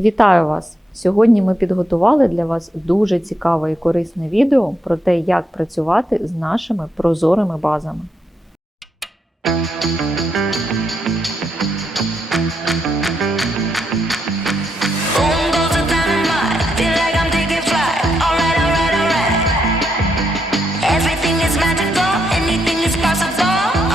Вітаю вас! Сьогодні ми підготували для вас дуже цікаве і корисне відео про те, як працювати з нашими прозорими базами.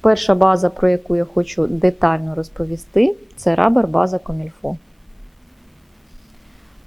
Перша база, про яку я хочу детально розповісти, це рабер база Комільфо.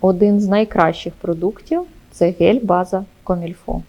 Один з найкращих продуктів це гель-база Комільфо.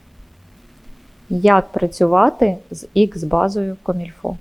Як працювати з X-базою Комільфо?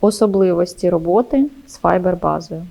Особливості роботи з файбер-базою.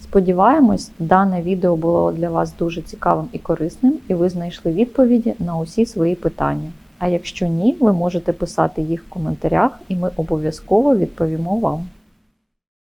Сподіваємось, дане відео було для вас дуже цікавим і корисним, і ви знайшли відповіді на усі свої питання. А якщо ні, ви можете писати їх в коментарях, і ми обов'язково відповімо вам.